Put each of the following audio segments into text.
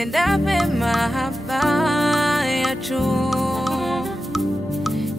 Tendape mahaba yacho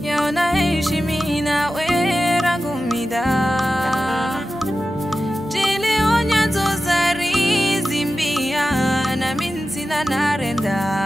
Yaona heshimina wera gumida Tilionya zozari zimbia na minzina narenda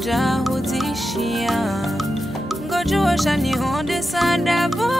nzonja huzishia ngojuosha nihondesa ndavuani italia